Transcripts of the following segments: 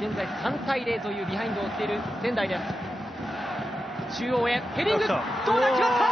現在3対0というビハインドを追っている仙台です。中央へヘディングどうだ決まった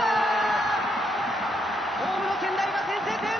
ホームの仙台が先制点。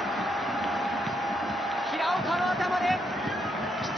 平岡の頭で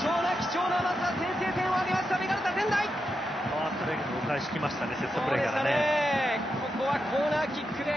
貴重な貴重なまずは先制点を挙げました。ベガルタ仙台。ー返しきましたねセットプレーからね。ね。ここはコーナーキックで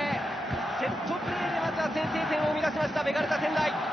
セットプレーでまずは先制点を生み出しましたベガルタ仙台。まあ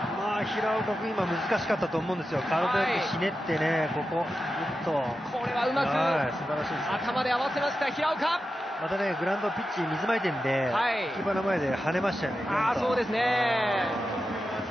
平岡君今難しかったと思うんですよ。体よくひねってね、ここぐっと。これはうまくはい素晴らしいです。頭で合わせました平岡。またねグラウンドピッチ水巻いてんで、はい。キーパーの前で跳ねましたよね。ああそうですね。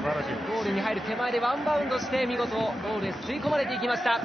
素晴らしいゴールに入る手前でワンバウンドして見事ゴールへ吸い込まれていきました。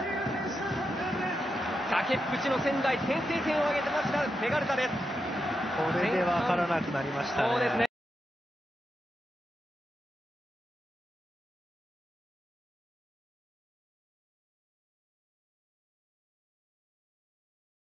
崖っぷちの仙台先制点を挙げてましたベガルタです。これで分からなくなりましたね